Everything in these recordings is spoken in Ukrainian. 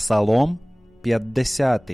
Псалом 50.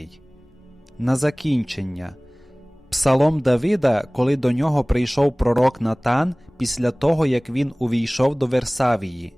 На закінчення. Псалом Давида, коли до нього прийшов пророк Натан після того, як він увійшов до Версавії.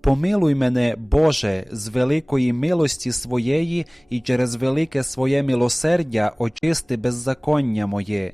Помилуй мене, Боже, з великої милості своєї і через велике своє милосердя очисти беззаконня моє.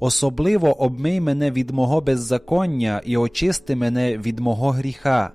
Особливо обмий мене від мого беззаконня і очисти мене від мого гріха,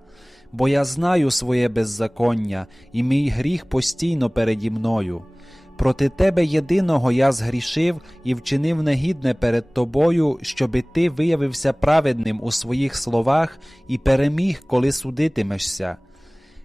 бо я знаю своє беззаконня, і мій гріх постійно переді мною. Проти тебе єдиного я згрішив і вчинив негідне перед тобою, щоби ти виявився праведним у своїх словах і переміг, коли судитимешся.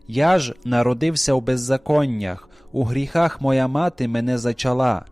Я ж народився у беззаконнях, у гріхах моя мати мене зачала.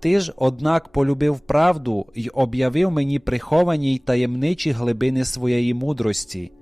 Ти ж, однак, полюбив правду й об'явив мені приховані й таємничі глибини своєї мудрості.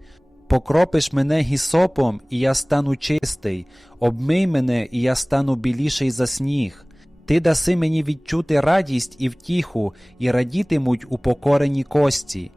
Покропиш мене гісопом, і я стану чистий, обмий мене, і я стану біліший за сніг. Ти даси мені відчути радість і втіху, і радітимуть упокорені кості.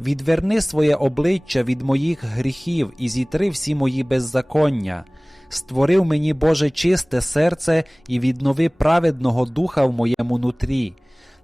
Відверни своє обличчя від моїх гріхів і зітри всі мої беззаконня. Створив мені, Боже, чисте серце і віднови праведного духа в моєму нутрі.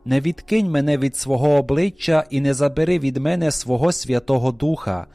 Не відкинь мене від свого обличчя і не забери від мене свого Святого Духа.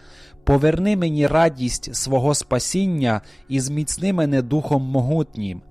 Поверни мені радість свого спасіння і зміцни мене Духом могутнім.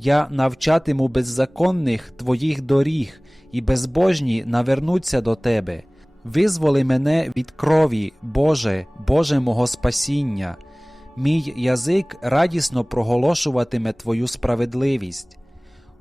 Я навчатиму беззаконних твоїх доріг, і безбожні навернуться до тебе. Визволи мене від крові, Боже, Боже мого спасіння. Мій язик радісно проголошуватиме Твою справедливість.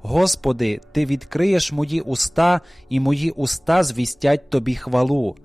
Господи, Ти відкриєш мої уста, і мої уста звістять Тобі хвалу.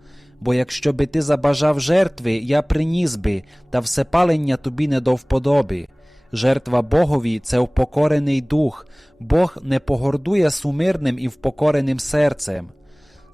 Бо якщо би ти забажав жертви, я приніс би, та всепалення тобі не до вподоби. Жертва Богові це впокорений дух, Бог не погордує сумирним і впокореним серцем.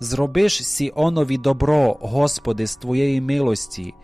Зробиш Сіонові добро, Господи, з Твоєї милості,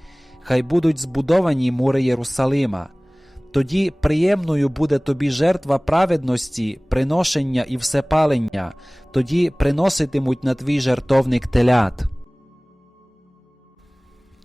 хай будуть збудовані мури Єрусалима. Тоді приємною буде тобі жертва праведності, приношення і всепалення, тоді приноситимуть на твій жертовник телят.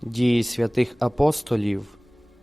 Дії святих апостолів,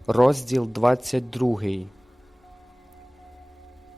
розділ 22.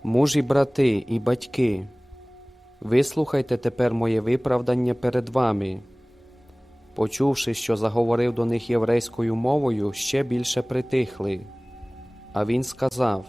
Мужі, брати і батьки, вислухайте тепер моє виправдання перед вами. Почувши, що заговорив до них єврейською мовою, ще більше притихли. А він сказав: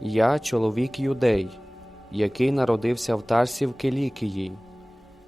Я чоловік юдей, який народився в Тарсі в Килікії,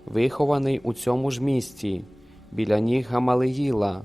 вихований у цьому ж місті біля ніг Гамалеїла,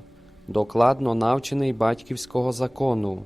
докладно навчений батьківського закону.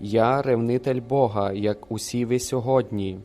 Я ревнитель Бога, як усі ви сьогодні.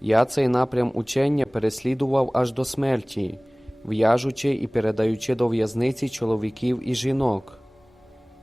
Я цей напрям учення переслідував аж до смерті, в'яжучи і передаючи до в'язниці чоловіків і жінок,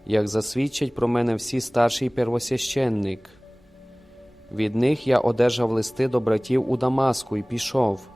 як засвідчать про мене всі старший первосвященник. Від них я одержав листи до братів у Дамаску і пішов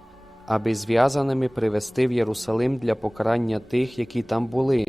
аби зв'язаними привести в Єрусалим для покарання тих, які там були.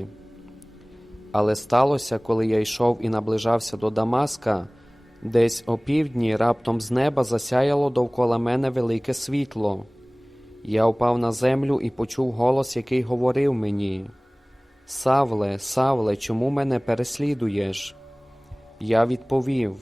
Але сталося, коли я йшов і наближався до Дамаска, десь опівдні раптом з неба засяяло довкола мене велике світло. Я впав на землю і почув голос, який говорив мені: Савле, Савле, чому мене переслідуєш? Я відповів: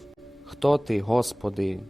Хто ти, Господи?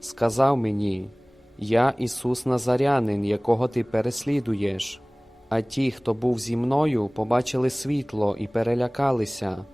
Сказав мені, я Ісус Назарянин, якого ти переслідуєш. А ті, хто був зі мною, побачили світло і перелякалися,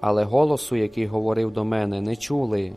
але голосу, який говорив до мене, не чули.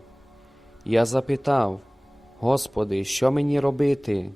Я запитав, Господи, що мені робити?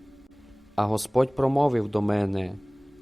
А Господь промовив до мене: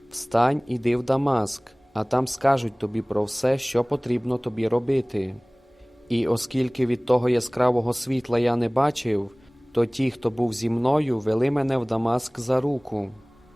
Встань, іди в Дамаск, а там скажуть тобі про все, що потрібно тобі робити. І оскільки від того яскравого світла я не бачив, то ті, хто був зі мною, вели мене в Дамаск за руку.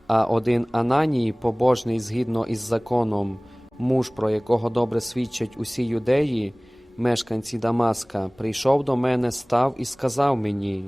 А один Ананій, побожний згідно із законом, муж, про якого добре свідчать усі юдеї, мешканці Дамаска, прийшов до мене, став і сказав мені: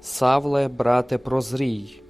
Савле, брате, прозрій.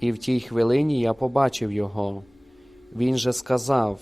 І в тій хвилині я побачив його. Він же сказав: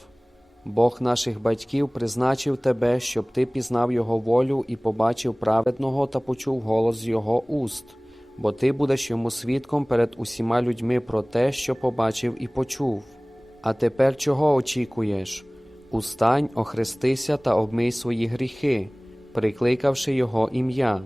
Бог наших батьків призначив тебе, щоб ти пізнав Його волю і побачив праведного та почув голос Його уст бо ти будеш йому свідком перед усіма людьми про те, що побачив і почув. А тепер чого очікуєш? Устань, охрестися та обмий свої гріхи, прикликавши його ім'я.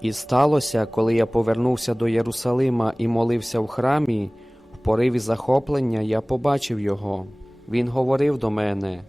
І сталося, коли я повернувся до Єрусалима і молився в храмі, в пориві захоплення я побачив його. Він говорив до мене: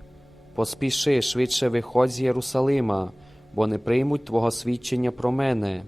Поспіши, швидше виходь з Єрусалима, бо не приймуть твого свідчення про мене.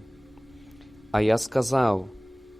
А я сказав: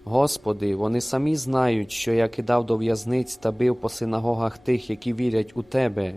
Господи, вони самі знають, що я кидав до в'язниць та бив по синагогах тих, які вірять у Тебе.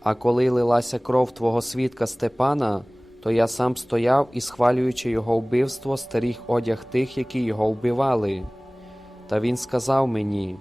А коли лилася кров Твого свідка Степана, то я сам стояв і, схвалюючи його вбивство, старіг одяг тих, які його вбивали. Та він сказав мені: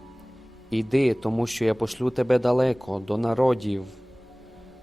Іди, тому що я пошлю тебе далеко, до народів.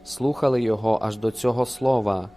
Слухали його аж до цього слова,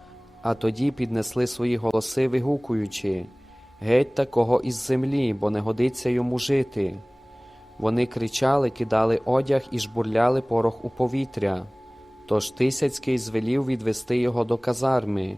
а тоді піднесли свої голоси, вигукуючи Геть такого із землі, бо не годиться йому жити. Вони кричали, кидали одяг і жбурляли порох у повітря. Тож Тисяцький звелів відвести його до казарми,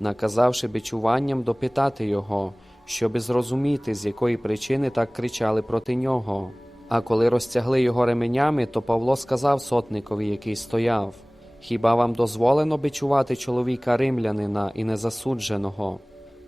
наказавши бичуванням допитати його, щоби зрозуміти, з якої причини так кричали проти нього. А коли розтягли його ременями, то Павло сказав сотникові, який стояв: Хіба вам дозволено бичувати чоловіка римлянина і незасудженого?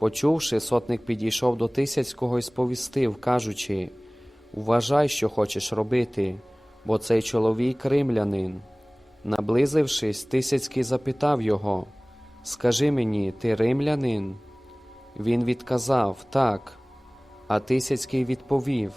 Почувши, сотник підійшов до Тисяцького і сповістив, кажучи: Уважай, що хочеш робити, бо цей чоловік римлянин. Наблизившись, Тисяцький запитав його: Скажи мені, ти римлянин? Він відказав так. А Тисяцький відповів: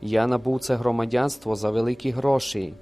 Я набув це громадянство за великі гроші.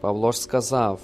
Павло ж сказав: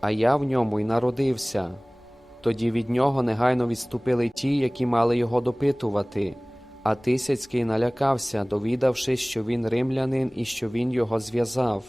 А я в ньому й народився. Тоді від нього негайно відступили ті, які мали його допитувати. А Тисяцький налякався, довідавшись, що він римлянин і що він його зв'язав.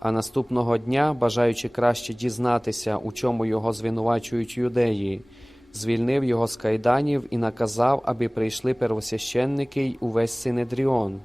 А наступного дня, бажаючи краще дізнатися, у чому його звинувачують юдеї, звільнив його з кайданів і наказав, аби прийшли первосвященники й увесь Синедріон.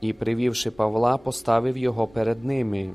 І, привівши Павла, поставив його перед ними.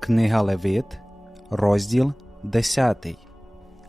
Книга Левит, розділ 10.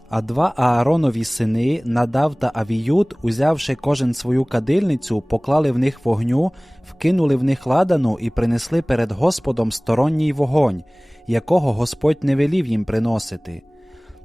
А два Ааронові сини, Надав та Авіюд, узявши кожен свою кадильницю, поклали в них вогню, вкинули в них ладану і принесли перед Господом сторонній вогонь, якого Господь не велів їм приносити.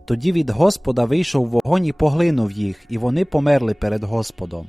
Тоді від Господа вийшов вогонь і поглинув їх, і вони померли перед Господом.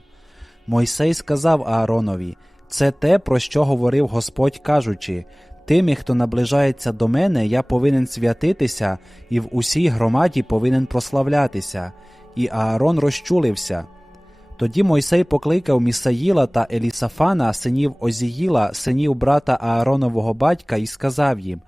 Мойсей сказав Ааронові: Це те, про що говорив Господь, кажучи: Тими, хто наближається до мене, я повинен святитися, і в усій громаді повинен прославлятися. І Аарон розчулився. Тоді Мойсей покликав Місаїла та Елісафана, синів Озіїла, синів брата Ааронового батька, і сказав їм: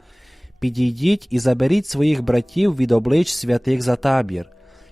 Підійдіть і заберіть своїх братів від облич святих за табір.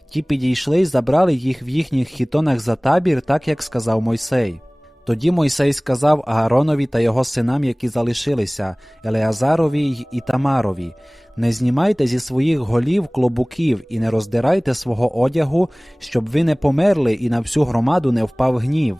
Ті підійшли й забрали їх в їхніх хітонах за табір, так як сказав Мойсей. Тоді Мойсей сказав Ааронові та його синам, які залишилися, Елеазарові й Ітамарові: Не знімайте зі своїх голів клобуків і не роздирайте свого одягу, щоб ви не померли і на всю громаду не впав гнів.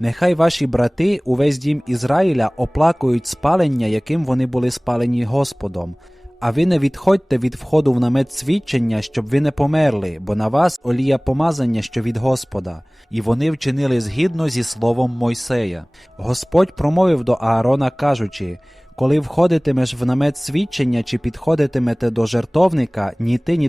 Нехай ваші брати, увесь дім Ізраїля, оплакують спалення, яким вони були спалені Господом. А ви не відходьте від входу в намет свідчення, щоб ви не померли, бо на вас олія помазання, що від Господа. І вони вчинили згідно зі словом Мойсея. Господь промовив до Аарона, кажучи: Коли входитимеш в намет свідчення чи підходитимете до жертовника, ні ти, ні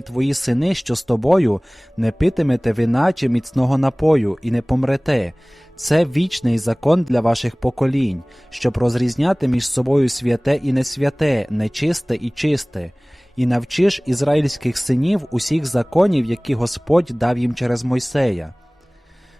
твої сини, що з тобою, не питимете вина чи міцного напою, і не помрете. Це вічний закон для ваших поколінь, щоб розрізняти між собою святе і несвяте, нечисте і чисте, і навчиш ізраїльських синів усіх законів, які Господь дав їм через Мойсея.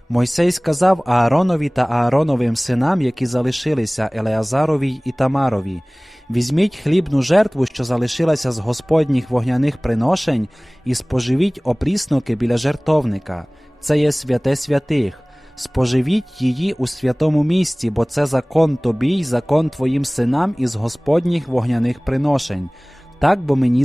Мойсей сказав Ааронові та Аароновим синам, які залишилися Елеазарові і Тамарові: Візьміть хлібну жертву, що залишилася з Господніх вогняних приношень, і споживіть опріснуки біля жертовника. Це є святе святих. Споживіть її у святому місці, бо це закон тобі й закон твоїм синам із Господніх вогняних приношень. Так бо мені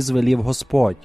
звелів Господь.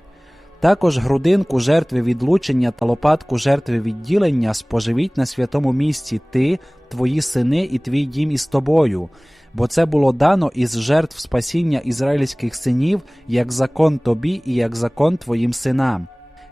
Також грудинку жертви відлучення та лопатку жертви відділення споживіть на святому місці ти, твої сини і твій дім із тобою, бо це було дано із жертв спасіння ізраїльських синів, як закон тобі і як закон твоїм синам.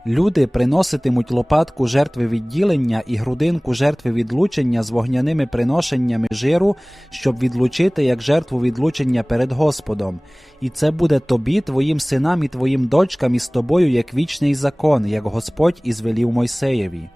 Люди приноситимуть лопатку жертви відділення і грудинку жертви відлучення з вогняними приношеннями жиру, щоб відлучити як жертву відлучення перед Господом. І це буде тобі, твоїм синам і твоїм дочкам із тобою як вічний закон, як Господь і звелів Мойсеєві.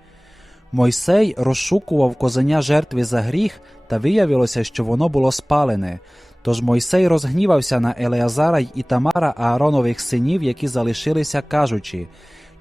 Мойсей розшукував козеня жертви за гріх, та виявилося, що воно було спалене. Тож Мойсей розгнівався на Елеазара й Ітамара Ааронових синів, які залишилися, кажучи: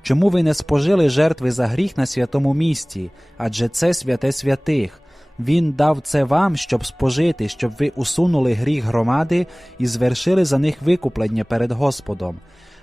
Чому ви не спожили жертви за гріх на святому місці? Адже це святе святих. Він дав це вам, щоб спожити, щоб ви усунули гріх громади і звершили за них викуплення перед Господом.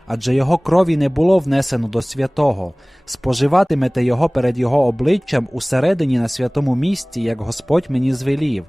Адже його крові не було внесено до святого, споживатимете його перед його обличчям усередині на святому місці, як Господь мені звелів.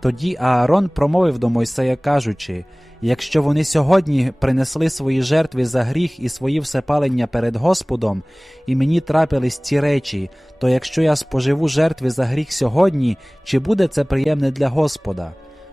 Тоді Аарон промовив до Мойсея, кажучи: Якщо вони сьогодні принесли свої жертви за гріх і свої всепалення перед Господом, і мені трапились ці речі, то якщо я споживу жертви за гріх сьогодні, чи буде це приємне для Господа?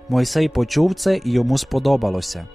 Мойсей почув це і йому сподобалося.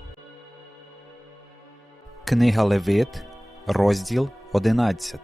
Книга Левит, розділ 11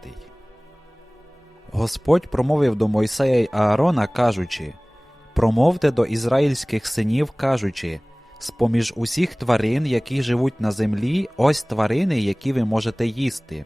Господь промовив до Мойсея й Аарона, кажучи: Промовте до ізраїльських синів, кажучи: З-поміж усіх тварин, які живуть на землі, ось тварини, які ви можете їсти.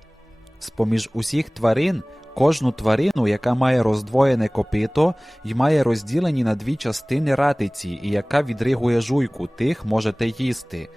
З-поміж усіх тварин, кожну тварину, яка має роздвоєне копито й має розділені на дві частини ратиці, і яка відригує жуйку, тих можете їсти.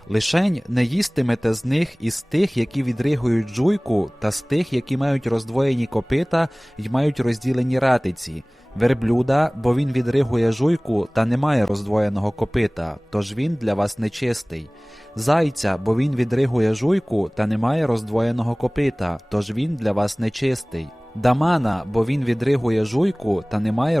Лишень не їстимете з них із тих, які відригують жуйку, та з тих, які мають роздвоєні копита й мають розділені ратиці, верблюда, бо він відригує жуйку та не має роздвоєного копита, тож він для вас нечистий. Зайця, бо він відригує жуйку та не має роздвоєного копита, тож він для вас нечистий. Дамана, бо він відригує жуйку та не має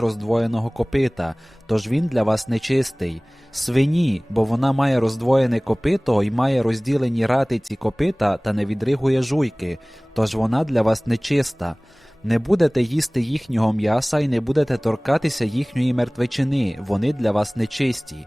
роздвоєного копита, тож він для вас нечистий. Свині, бо вона має роздвоєне копито і має розділені ратиці копита та не відригує жуйки, тож вона для вас нечиста. Не будете їсти їхнього м'яса і не будете торкатися їхньої мертвечини, вони для вас нечисті.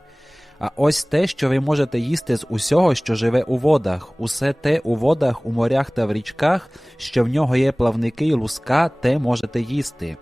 А ось те, що ви можете їсти з усього, що живе у водах, усе те у водах, у морях та в річках, що в нього є плавники й луска, те можете їсти.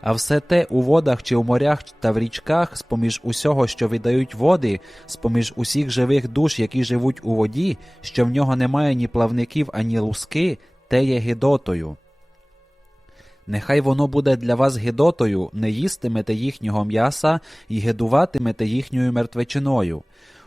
А все те у водах чи у морях та в річках, з-поміж усього, що видають води, з-поміж усіх живих душ, які живуть у воді, що в нього немає ні плавників, ані луски, те є гидотою. Нехай воно буде для вас гидотою, не їстимете їхнього м'яса і гидуватимете їхньою мертвечиною.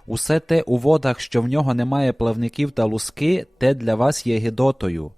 Усе те у водах, що в нього немає плавників та луски, те для вас є гидотою.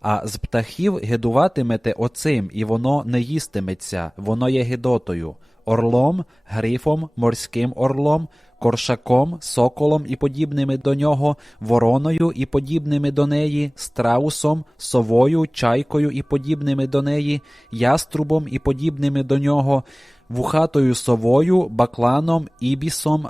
А з птахів гидуватимете оцим, і воно не їстиметься, воно є гидотою, орлом, грифом, морським орлом, коршаком, соколом і подібними до нього, вороною і подібними до неї, страусом, совою, чайкою і подібними до неї, яструбом і подібними до нього, вухатою совою, бакланом, ібісом,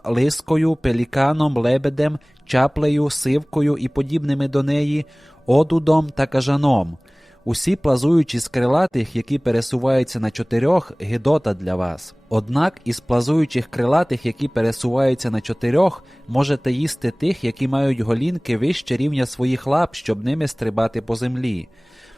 лискою, пеліканом, лебедем, чаплею, сивкою і подібними до неї, одудом та кажаном. Усі плазуючі з крилатих, які пересуваються на чотирьох, гидота для вас. Однак із плазуючих крилатих, які пересуваються на чотирьох, можете їсти тих, які мають голінки вище рівня своїх лап, щоб ними стрибати по землі.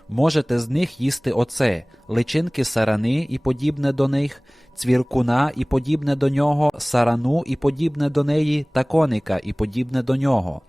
Можете з них їсти оце, личинки сарани і подібне до них, цвіркуна і подібне до нього, сарану і подібне до неї, та коника і подібне до нього.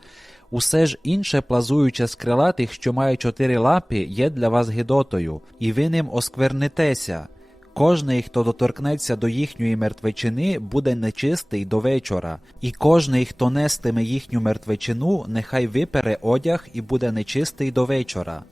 Усе ж інше плазуюче з крилатих, що має чотири лапи, є для вас гидотою, і ви ним осквернетеся. Кожний, хто доторкнеться до їхньої мертвечини, буде нечистий до вечора, і кожний, хто нестиме їхню мертвечину, нехай випере одяг і буде нечистий до вечора.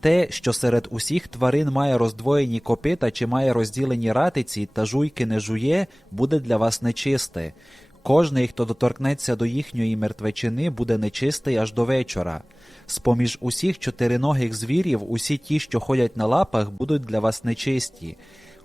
Те, що серед усіх тварин має роздвоєні копита чи має розділені ратиці та жуйки не жує, буде для вас нечисте. Кожний, хто доторкнеться до їхньої мертвечини, буде нечистий аж до вечора. З-поміж усіх чотириногих звірів, усі ті, що ходять на лапах, будуть для вас нечисті.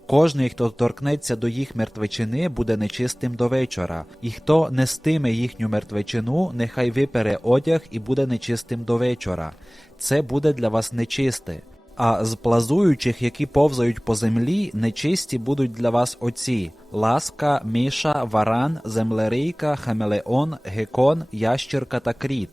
Кожний, хто торкнеться до їх мертвечини, буде нечистим до вечора, і хто нестиме їхню мертвечину, нехай випере одяг і буде нечистим до вечора. Це буде для вас нечисте. А з плазуючих, які повзають по землі, нечисті будуть для вас оці ласка, міша, варан, землерийка, хамелеон, гекон, ящірка та кріт.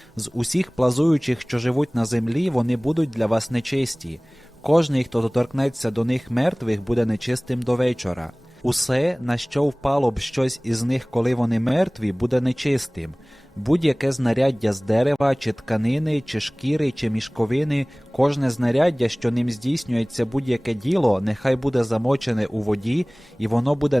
З усіх плазуючих, що живуть на землі, вони будуть для вас нечисті. Кожний, хто доторкнеться до них мертвих, буде нечистим до вечора. Усе, на що впало б щось із них, коли вони мертві, буде нечистим. Будь-яке знаряддя з дерева, чи тканини, чи шкіри, чи мішковини, кожне знаряддя, що ним здійснюється будь-яке діло, нехай буде замочене у воді, і воно буде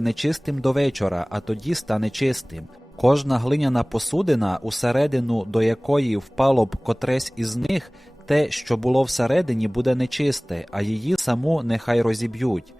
нечистим до вечора, а тоді стане чистим. Кожна глиняна посудина, усередину до якої впало б котресь із них, те, що було всередині, буде нечисте, а її саму нехай розіб'ють.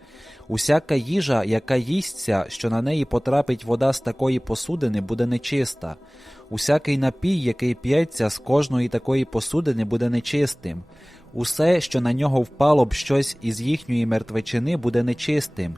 Усяка їжа, яка їсться, що на неї потрапить вода з такої посудини, буде нечиста. Усякий напій, який п'ється з кожної такої посудини, буде нечистим. Усе, що на нього впало б щось із їхньої мертвечини, буде нечистим.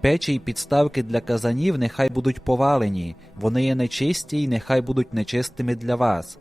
Печі й підставки для казанів нехай будуть повалені, вони є нечисті й нехай будуть нечистими для вас.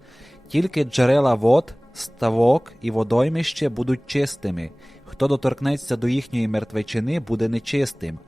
Тільки джерела вод, ставок і водоймище будуть чистими. Хто доторкнеться до їхньої мертвечини, буде нечистим.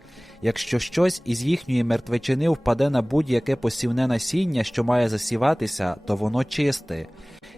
Якщо щось із їхньої мертвечини впаде на будь-яке посівне насіння, що має засіватися, то воно чисте.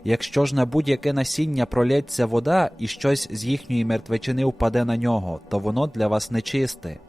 Якщо ж на будь-яке насіння пролється вода і щось з їхньої мертвечини впаде на нього, то воно для вас нечисте.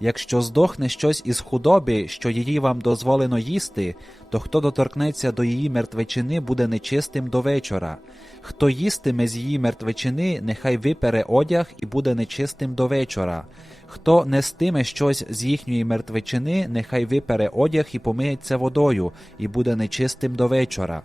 Якщо здохне щось із худоби, що її вам дозволено їсти, то хто доторкнеться до її мертвечини, буде нечистим до вечора. Хто їстиме з її мертвечини, нехай випере одяг і буде нечистим до вечора. Хто нестиме щось з їхньої мертвечини, нехай випере одяг і помиється водою, і буде нечистим до вечора.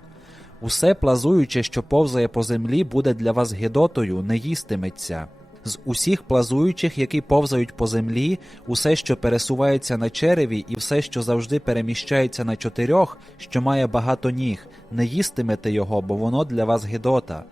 Усе плазуюче, що повзає по землі, буде для вас гидотою, не їстиметься. З усіх плазуючих, які повзають по землі, усе, що пересувається на череві, і все, що завжди переміщається на чотирьох, що має багато ніг, не їстимете його, бо воно для вас гидота.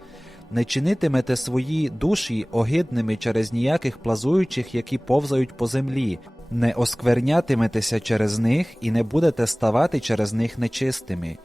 Не чинитимете свої душі огидними через ніяких плазуючих, які повзають по землі, не осквернятиметеся через них і не будете ставати через них нечистими.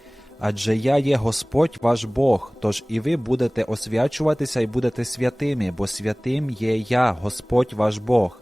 Адже я є Господь ваш Бог, тож і ви будете освячуватися і будете святими, бо святим є я, Господь ваш Бог.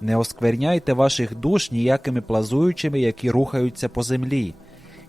Не оскверняйте ваших душ ніякими плазуючими, які рухаються по землі.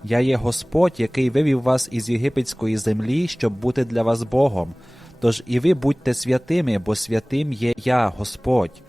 Я є Господь, який вивів вас із єгипетської землі, щоб бути для вас Богом. Тож і ви будьте святими, бо святим є я, Господь.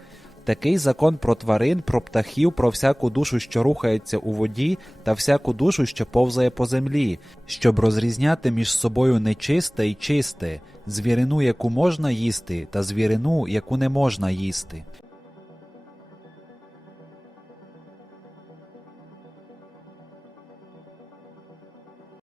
Такий закон про тварин, про птахів, про всяку душу, що рухається у воді, та всяку душу, що повзає по землі, щоб розрізняти між собою нечисте і чисте, звірину, яку можна їсти, та звірину, яку не можна їсти.